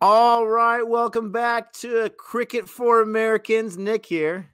All right, welcome back to Cricket for Americans. Nick here.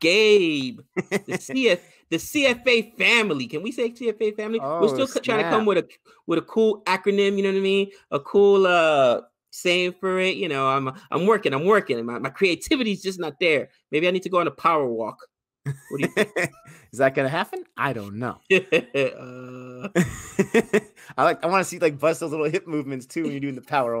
Gabe, the CF, the CFA family. Can we say CFA family? Oh, We're still c- trying to come with a with a cool acronym. You know what I mean? A cool uh saying for it. You know, I'm I'm working. I'm working. My my creativity's just not there. Maybe I need to go on a power walk. What do you think? Is that gonna happen? I don't know. uh, I like. I want to see like bust those little hip movements too when you're doing the power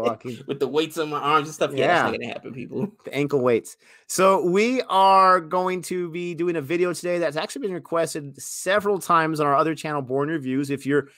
walking, with the weights on my arms and stuff. Yeah, that's not gonna happen, people. the ankle weights. So we are going to be doing a video today that's actually been requested several times on our other channel, Boring Reviews. If you're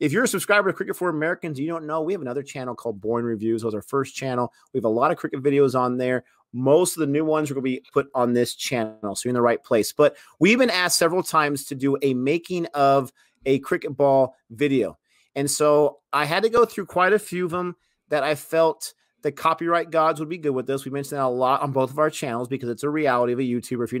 if you're a subscriber to Cricket for Americans, you don't know we have another channel called Boring Reviews. It was our first channel. We have a lot of cricket videos on there. Most of the new ones are going to be put on this channel, so you're in the right place. But we've been asked several times to do a making of a cricket ball video, and so I had to go through quite a few of them that I felt the copyright gods would be good with this. We mentioned that a lot on both of our channels because it's a reality of a YouTuber. If you're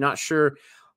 not sure,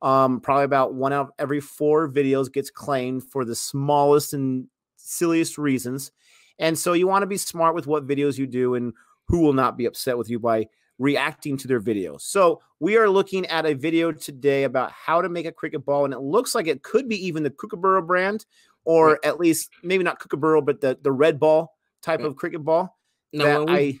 um, probably about one out of every four videos gets claimed for the smallest and silliest reasons. And so you want to be smart with what videos you do and who will not be upset with you by reacting to their videos. So we are looking at a video today about how to make a cricket ball, and it looks like it could be even the Kookaburra brand, or at least maybe not Kookaburra, but the the red ball type Right. of cricket ball No, that we- I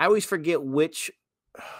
I always forget which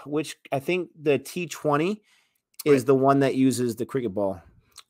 which I think the T20 is Right. the one that uses the cricket ball.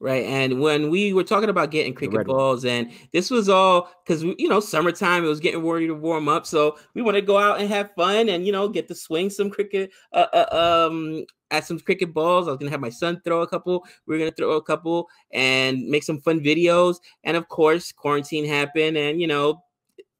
Right. And when we were talking about getting cricket balls, and this was all because, you know, summertime, it was getting ready to warm up. So we want to go out and have fun and, you know, get to swing some cricket, uh, uh, um, at some cricket balls. I was going to have my son throw a couple. We are going to throw a couple and make some fun videos. And of course, quarantine happened and, you know,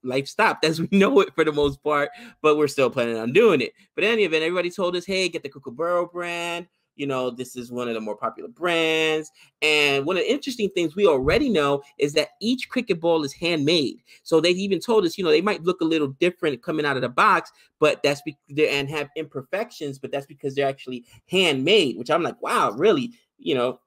life stopped as we know it for the most part, but we're still planning on doing it. But in any event, everybody told us, hey, get the Kookaburra brand. You know, this is one of the more popular brands. And one of the interesting things we already know is that each cricket ball is handmade. So they've even told us, you know, they might look a little different coming out of the box, but that's because and have imperfections, but that's because they're actually handmade, which I'm like, wow, really? You know,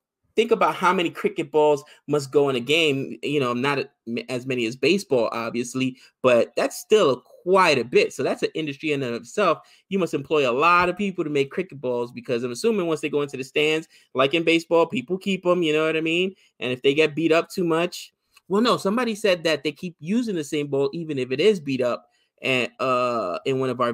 think about how many cricket balls must go in a game. You know, not as many as baseball, obviously, but that's still quite a bit. So that's an industry in and of itself. You must employ a lot of people to make cricket balls because I'm assuming once they go into the stands, like in baseball, people keep them. You know what I mean? And if they get beat up too much, well, no, somebody said that they keep using the same ball even if it is beat up, and uh, in one of our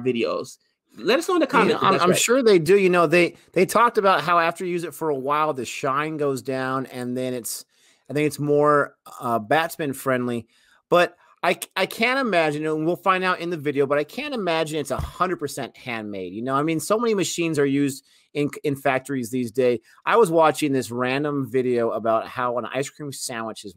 videos. Let us know in the comments. I'm, I'm right. sure they do. You know, they they talked about how after you use it for a while, the shine goes down, and then it's I think it's more uh, batsman friendly. But I I can't imagine, and we'll find out in the video. But I can't imagine it's hundred percent handmade. You know, I mean, so many machines are used in in factories these days. I was watching this random video about how an ice cream sandwich is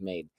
made.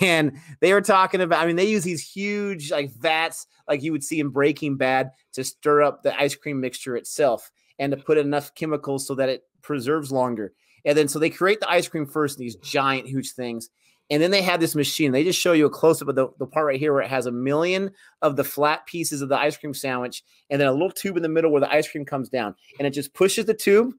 And they were talking about, I mean, they use these huge like vats, like you would see in Breaking Bad, to stir up the ice cream mixture itself and to put enough chemicals so that it preserves longer. And then so they create the ice cream first, these giant, huge things. And then they have this machine. They just show you a close up of the, the part right here where it has a million of the flat pieces of the ice cream sandwich and then a little tube in the middle where the ice cream comes down. And it just pushes the tube,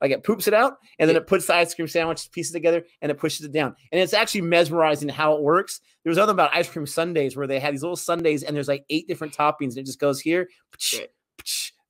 like it poops it out, and then it puts the ice cream sandwich pieces together and it pushes it down. And it's actually mesmerizing how it works. There was other about ice cream sundays where they had these little sundays and there's like eight different toppings and it just goes here.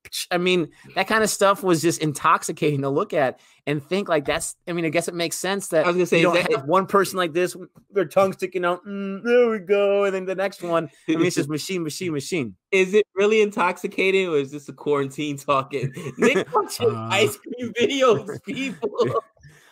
Right. I mean, that kind of stuff was just intoxicating to look at and think like that's. I mean, I guess it makes sense that I was gonna say, you don't that- have one person like this, their tongue sticking out. "Mm, there we go, and then the next one. I mean, it's just machine, machine, machine. is it really intoxicating or is this a quarantine talking? Nick watching Uh. ice cream videos, people.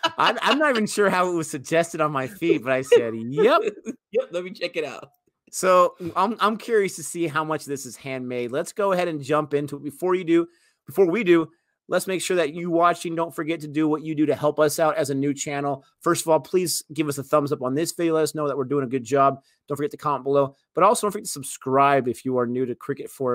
I'm, I'm not even sure how it was suggested on my feed, but I said, "Yep." yep, let me check it out. So I'm I'm curious to see how much this is handmade. Let's go ahead and jump into it. Before you do, before we do, let's make sure that you watching don't forget to do what you do to help us out as a new channel. First of all, please give us a thumbs up on this video. Let us know that we're doing a good job. Don't forget to comment below, but also don't forget to subscribe if you are new to Cricket for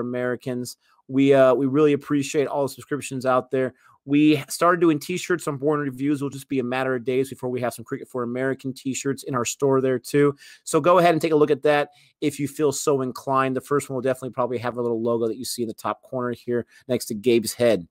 Americans. We uh we really appreciate all the subscriptions out there. We started doing t-shirts on Boring Reviews. It'll just be a matter of days before we have some Cricket for American t-shirts in our store there too. So go ahead and take a look at that if you feel so inclined. The first one will definitely probably have a little logo that you see in the top corner here next to Gabe's head.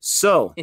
So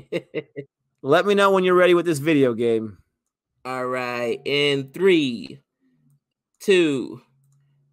let me know when you're ready with this video game. All right, in three, two,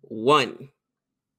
one.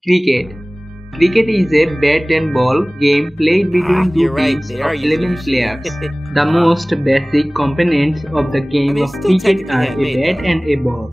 Cricket. Cricket is a bat and ball game played between Ah, two right, teams of are 11 machines. players. The most basic components of the game I mean, of cricket are a bat and a ball.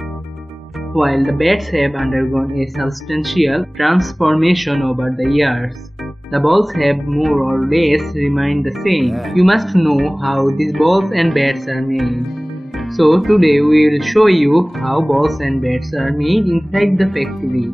While the bats have undergone a substantial transformation over the years, the balls have more or less remained the same. Yeah. You must know how these balls and bats are made. So today we will show you how balls and bats are made inside the factory.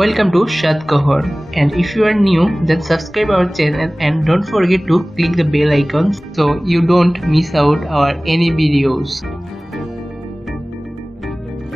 Welcome to Shad Kahor and if you are new then subscribe our channel and don't forget to click the bell icon so you don't miss out our any videos.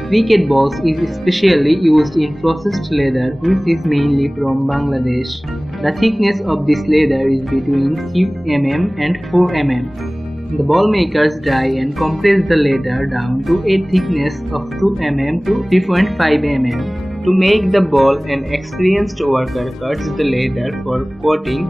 Cricket balls is especially used in processed leather which is mainly from Bangladesh. The thickness of this leather is between 6 mm and 4 mm. The ball makers dry and compress the leather down to a thickness of 2 mm to 3.5 mm. To make the ball, an experienced worker cuts the leather for coating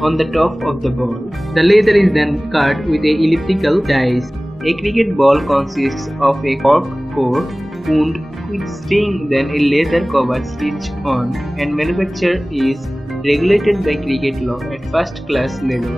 on the top of the ball. The leather is then cut with a elliptical dies. A cricket ball consists of a cork core wound with string then a leather cover stitch on and manufacture is regulated by cricket law at first class level.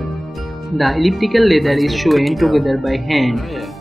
The elliptical leather is sewn together by hand. Oh,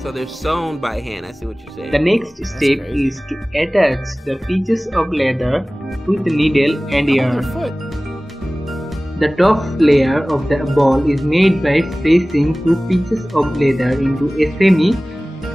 Yeah. So they're sewn by hand. I see what you're saying. The next step crazy. is to attach the pieces of leather to the needle and Their yarn. foot. The top layer of the ball is made by placing two pieces of leather into a semi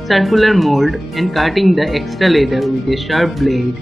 circular mold and cutting the extra leather with a sharp blade.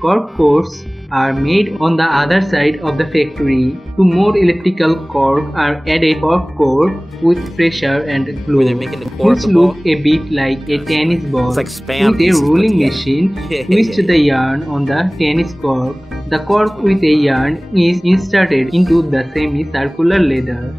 Cork cores are made on the other side of the factory. Two more elliptical cork are added cork core with pressure and glue, Where they're making the cork which look ball? a bit like a tennis ball It's like spam with a rolling machine twist the yarn on the tennis cork. The cork with a yarn is inserted into the semi-circular leather.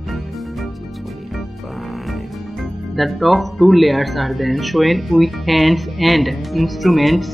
The top two layers are then shown with hands and instruments.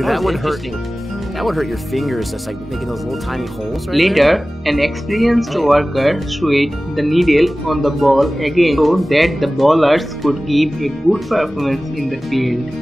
See, That that would hurt. That would hurt your fingers. That's like making those little tiny holes right Later, an experienced Oh. worker sewed the needle on the ball again so that the bowlers could give a good performance in the field.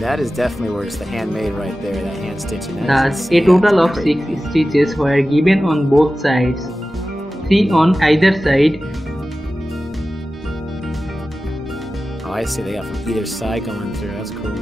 That is definitely where it's the handmade right there. That hand stitching. That Thus, a total of six stitches were given on both sides, three on either side. Oh, I see. They got from either side going through. That's cool.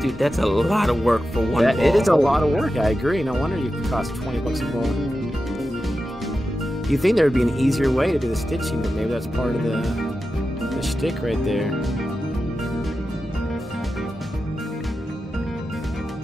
Dude, that's a lot of work for one That, ball. it is a lot of work. I agree. No wonder you cost twenty bucks a ball. You think there would be an easier way to do the stitching, but maybe that's part of the the shtick right there.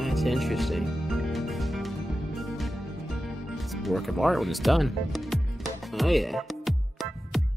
That's interesting. It's a work of art when it's done. Oh yeah.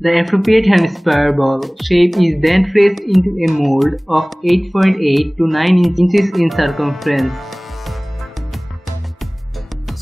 The appropriate handspire ball shape is then pressed into a mold of 8.8 to 9 inches in circumference.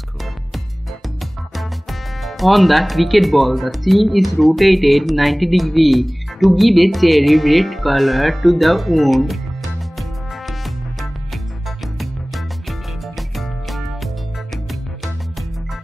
Cool. On the cricket ball, the seam is rotated 90 degree to give a cherry red color to the wound.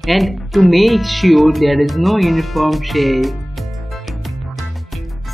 And to make sure there is no uniform shape,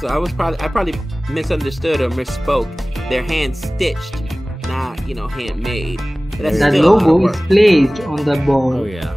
So I was probably I probably misunderstood or misspoke. They're hand stitched, not you know handmade. But that's the a logo is placed on the ball. Oh yeah.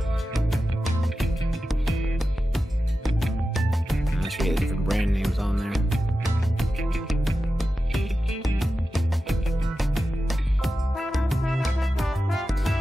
I'm sure you get different brand names on there.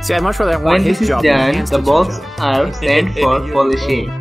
See, I'd much rather want When his this is job than done, hand the stitching balls job. are sent for polishing.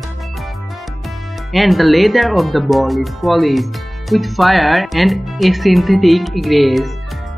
And the leather of the ball is polished with fire and a synthetic grease.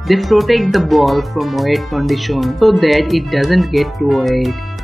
They protect the ball from wet conditions so that it doesn't get too wet.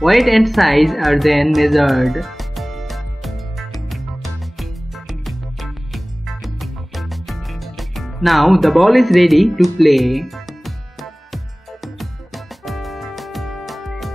Weight and size are then measured. Now the ball is ready to play.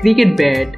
Cricket bat.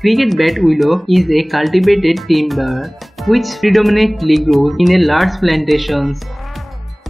Cricket bat willow is a cultivated timber which predominantly grows in a large plantations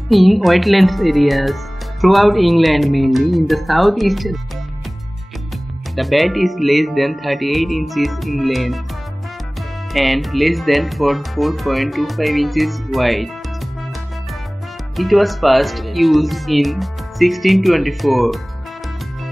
in wetlands areas throughout England mainly in the southeast. The bat is less than 38 inches in length and less than 4.25 inches wide. It was first used in 1624.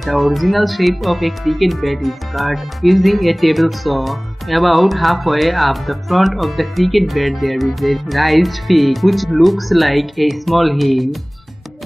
The original shape of a cricket bat is cut using a table saw. About halfway up the front of the cricket bat there is a raised peak which looks like a small hill.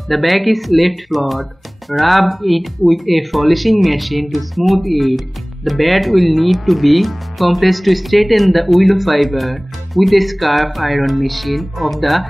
The back is left flat. Rub it with a polishing machine to smooth it. The bat will need to be compressed to straighten the willow fiber with a scarf iron machine of the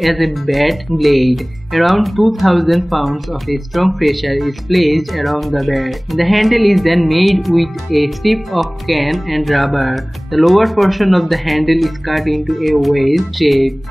as a bat blade. Around 2000 pounds of a strong pressure is placed around the bat. The handle is then made with a strip of cane and rubber. The lower portion of the handle is cut into a wedge shape.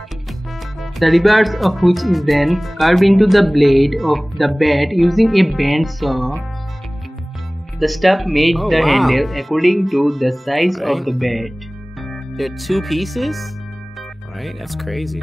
The reverse of which is then carved into the blade of the bat using a band saw. The stub made Oh, the wow. handle according to the size Right. of the bat. They're two pieces. Right? That's crazy.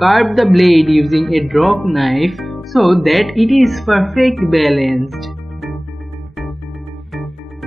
Carve the blade using a drop knife so that it is perfect balanced.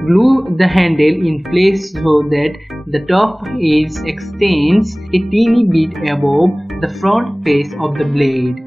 Glue the handle in place so that the top edge extends a teeny bit above the front face of the blade.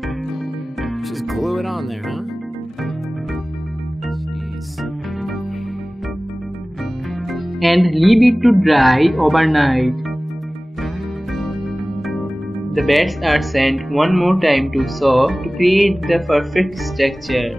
Just glue it on there, huh? Jeez. and leave it to dry overnight. The beds are sent one more time to saw to create the perfect structure.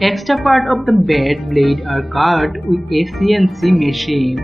Extra part of the bed blade are cut with a CNC machine.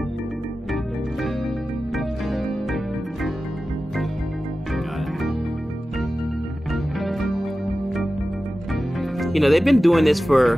You know, they've been doing this for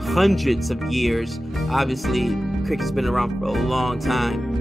hundreds of years. Obviously, cricket's been around for a long time.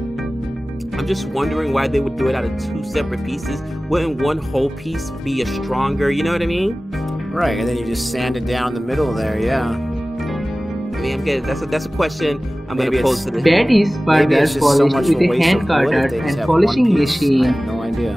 I'm just wondering why they would do it out of two separate pieces. Wouldn't one whole piece be a stronger? You know what I mean? Right, and then you just sand it down the middle there, yeah. I mean, I'm getting, that's a that's a question I'm Maybe gonna pose it's- to the Bat is further it's just so polished much with a a hand of cutter and polishing piece. I machine. have no idea.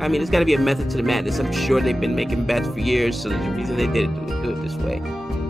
I mean, there's got to be a method to the madness. I'm sure they've been making bats for years, so there's a reason they did it do, do it this way.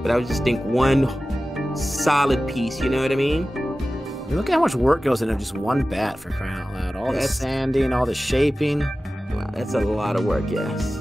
But I would just think one solid piece. You know what I mean? You look at how much work goes into just one bat for crying out loud. All the That's- sanding, all the shaping. Wow, that's a lot of work. Yes.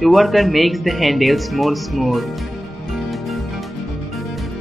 The worker makes the handles more smooth.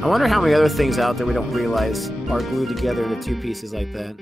I wonder how many other things out there we don't realize are glued together into two pieces like that.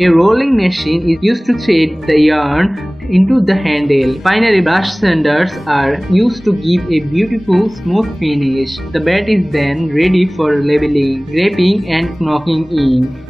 A rolling machine is used to thread the yarn into the handle. Finally, brush sanders are used to give a beautiful smooth finish. The bat is then ready for leveling, draping and knocking in.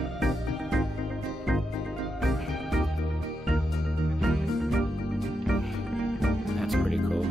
That's pretty cool.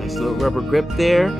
Nice little rubber grip there.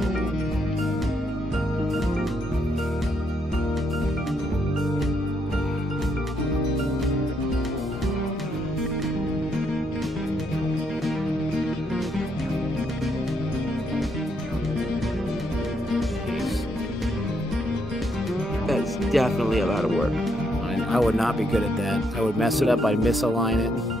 Definitely a lot of work. I, I would not be good at that. I would mess it up. I'd misalign it.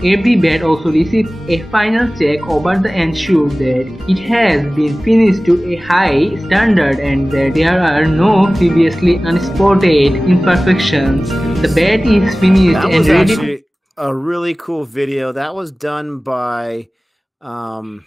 Every bed also receives a final check over the ensure that it has been finished to a high standard and that there are no previously unspotted imperfections. The bed is finished That and ready actually a really cool video. That was done by um,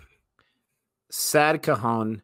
Sad Cajon.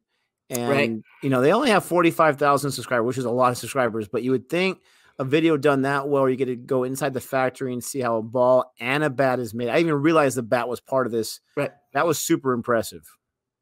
And, Right. you know, they only have 45,000 subscribers, which is a lot of subscribers, but you would think a video done that well, you get to go inside the factory and see how a ball and a bat is made. I even realized the bat was part of this. Right. That was super impressive.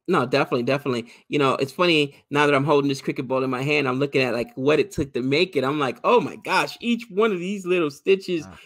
No, definitely, definitely. You know, it's funny now that I'm holding this cricket ball in my hand, I'm looking at like what it took to make it. I'm like, oh my gosh, each one of these little stitches, Ah.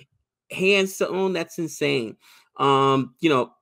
Hand sewn, that's insane. Um, you know,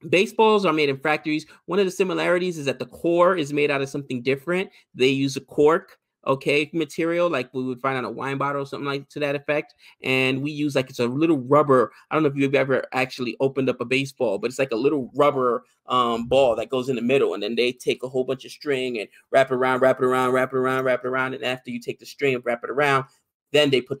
baseballs are made in factories. One of the similarities is that the core is made out of something different. They use a cork, okay, material like we would find on a wine bottle or something like to that effect. And we use like it's a little rubber. I don't know if you've ever actually opened up a baseball, but it's like a little rubber um, ball that goes in the middle, and then they take a whole bunch of string and wrap it around, wrap it around, wrap it around, wrap it around. And after you take the string and wrap it around, then they put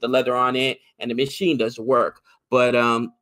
the leather on it, and the machine does work. But um,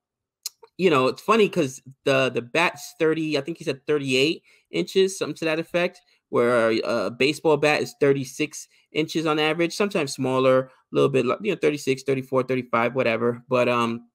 you know, it's funny because the the bat's 30, I think he said 38 inches, something to that effect, where a baseball bat is 36 inches on average, sometimes smaller, a little bit, you know, 36, 34, 35, whatever. But um,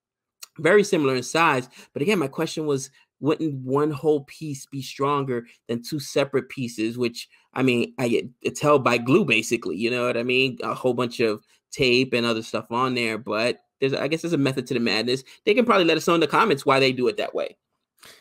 very similar in size. But again, my question was, wouldn't one whole piece be stronger than two separate pieces? Which I mean, I get it's held by glue, basically. You know what I mean? A whole bunch of tape and other stuff on there, but there's I guess there's a method to the madness. They can probably let us know in the comments why they do it that way.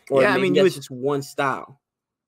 Or Yeah, I mean, that's would- just one style.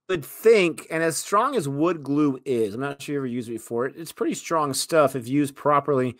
would think, and as strong as wood glue is, I'm not sure you ever used it before. It's pretty strong stuff if used properly.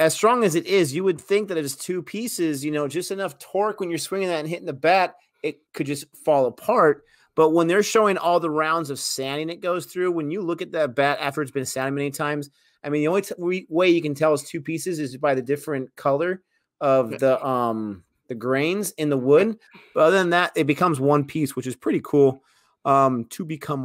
As strong as it is, you would think that if it's two pieces, you know, just enough torque when you're swinging that and hitting the bat, it could just fall apart. But when they're showing all the rounds of sanding it goes through, when you look at that bat after it's been sanded many times, I mean, the only t- way you can tell it's two pieces is by the different color of the um the grains in the wood. But other than that, it becomes one piece, which is pretty cool. Um to become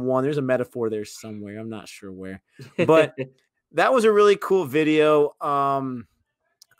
one there's a metaphor there somewhere i'm not sure where. But- that was a really cool video. Um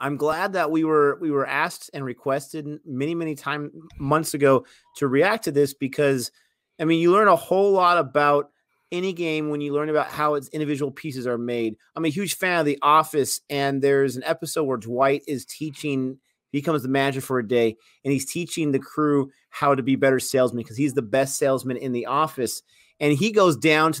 i'm glad that we were we were asked and requested many many time months ago to react to this because i mean you learn a whole lot about any game when you learn about how its individual pieces are made i'm a huge fan of the office and there's an episode where dwight is teaching he becomes the manager for a day and he's teaching the crew how to be better salesmen because he's the best salesman in the office. And he goes down to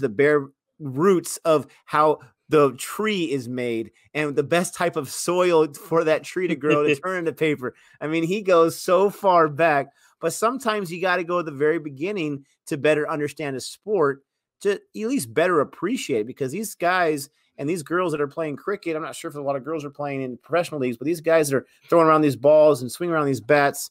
the bare roots of how the tree is made and the best type of soil for that tree to grow to turn into paper. I mean, he goes so far back, but sometimes you got to go to the very beginning to better understand a sport to at least better appreciate it because these guys and these girls that are playing cricket, I'm not sure if a lot of girls are playing in professional leagues, but these guys that are throwing around these balls and swinging around these bats.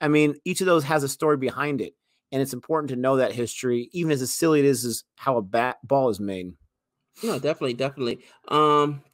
I mean, each of those has a story behind it. And it's important to know that history, even as silly it is, is how a bat ball is made. No, definitely, definitely. Um,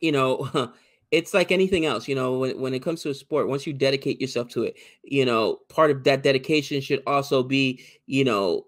you know, it's like anything else, you know, when, when it comes to a sport, once you dedicate yourself to it, you know, part of that dedication should also be, you know,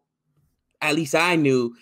at least I knew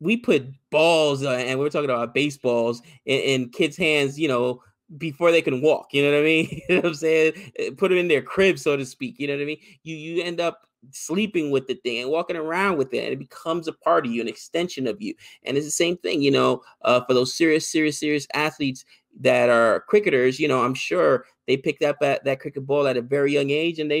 we put balls uh, and we we're talking about baseballs in, in kids' hands, you know, before they can walk. You know what I mean? you know what I'm saying? Uh, Put them in their crib, so to speak. You know what I mean? You you end up sleeping with the thing and walking around with it, and it becomes a part of you, an extension of you. And it's the same thing, you know, uh, for those serious, serious, serious athletes that are cricketers. You know, I'm sure they picked up at that cricket ball at a very young age and they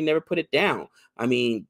never put it down. I mean,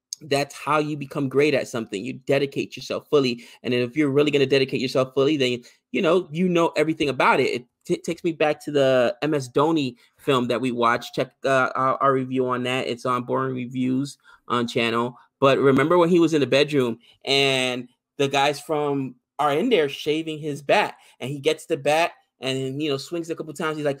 that's how you become great at something. You dedicate yourself fully. And if you're really going to dedicate yourself fully, then you know you know everything about it. It t- takes me back to the MS Dhoni film that we watched. Check uh, our, our review on that. It's on Boring Reviews on channel. But remember when he was in the bedroom and the guys from are in there shaving his bat, and he gets the bat and you know swings a couple times. He's like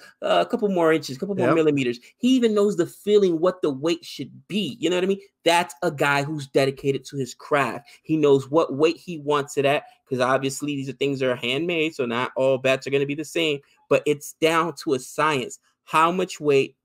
uh, a couple more inches, a couple more Yep. millimeters. He even knows the feeling, what the weight should be. You know what I mean? That's a guy who's dedicated to his craft. He knows what weight he wants it at because obviously these are things that are handmade, so not all bats are going to be the same. But it's down to a science. How much weight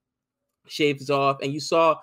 shaves off, and you saw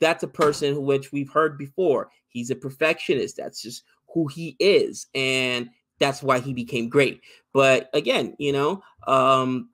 that's a person which we've heard before. He's a perfectionist. That's just who he is, and that's why he became great. But again, you know, um,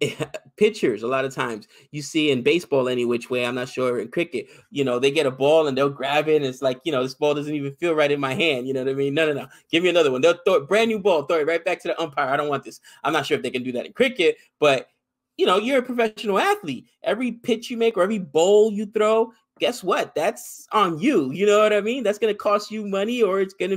pitchers a lot of times you see in baseball any which way i'm not sure in cricket you know they get a ball and they'll grab it and it's like you know this ball doesn't even feel right in my hand you know what i mean? No no no give me another one. They'll throw it brand new ball throw it right back to the umpire i don't want this. I'm not sure if they can do that in cricket but you know you're a professional athlete. Every pitch you make or every bowl you throw guess what that's on you you know what i mean that's going to cost you money or it's going to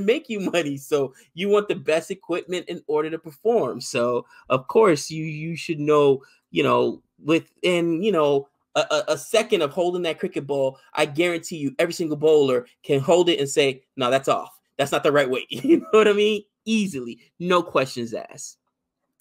make you money so you want the best equipment in order to perform so of course you you should know you know within you know a, a, second of holding that cricket ball, I guarantee you, every single bowler can hold it and say, "No, that's off. That's not the right way." You know what I mean? Easily, no questions asked.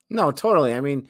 No, totally. I mean,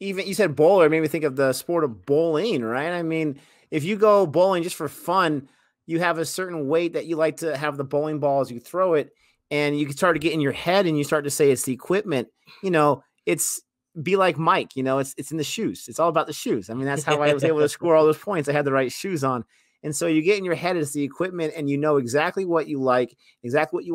even you said bowler, made me think of the sport of bowling, right? I mean, if you go bowling just for fun, you have a certain weight that you like to have the bowling ball as you throw it, and you can start to get in your head and you start to say it's the equipment. You know, it's be like Mike. You know, it's it's in the shoes. It's all about the shoes. I mean, that's how I was able to score all those points. I had the right shoes on. And so you get in your head as the equipment and you know exactly what you like, exactly what you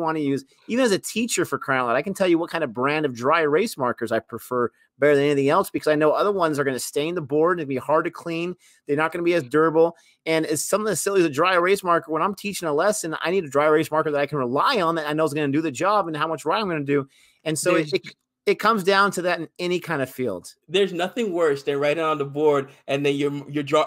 want to use. Even as a teacher for crying out I can tell you what kind of brand of dry erase markers I prefer better than anything else because I know other ones are going to stain the board and be hard to clean. They're not going to be as durable. And as something as silly as a dry erase marker, when I'm teaching a lesson, I need a dry erase marker that I can rely on that I know is going to do the job and how much right I'm going to do. And so it, it, it comes down to that in any kind of field. There's nothing worse than writing on the board and then your your draw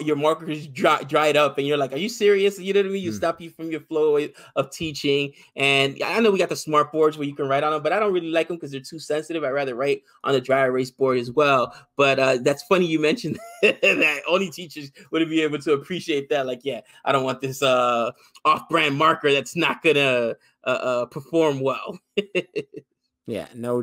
your markers dry, dried up and you're like, "Are you serious?" You know what I mean? You mm. stop you from your flow of teaching. And I know we got the smart boards where you can write on them, but I don't really like them because they're too sensitive. I'd rather write on the dry erase board as well. But uh, that's funny you mentioned that only teachers would be able to appreciate that. Like, yeah, I don't want this uh, off-brand marker that's not gonna uh, uh perform well. Yeah, no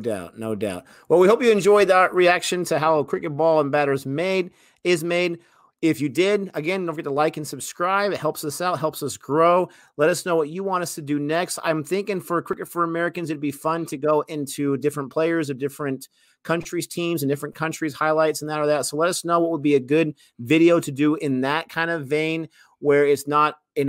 doubt, no doubt. Well, we hope you enjoyed that reaction to how a cricket ball and batters made is made. If you did, again, don't forget to like and subscribe. It helps us out, helps us grow. Let us know what you want us to do next. I'm thinking for Cricket for Americans, it'd be fun to go into different players of different countries' teams and different countries' highlights and that or that. So let us know what would be a good video to do in that kind of vein where it's not an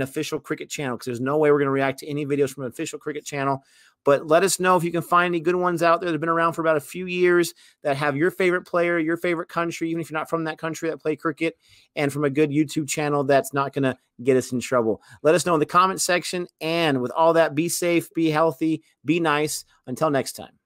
official cricket channel because there's no way we're going to react to any videos from an official cricket channel. But let us know if you can find any good ones out there that have been around for about a few years that have your favorite player, your favorite country, even if you're not from that country that play cricket, and from a good YouTube channel that's not going to get us in trouble. Let us know in the comment section. And with all that, be safe, be healthy, be nice. Until next time.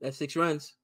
That's six runs.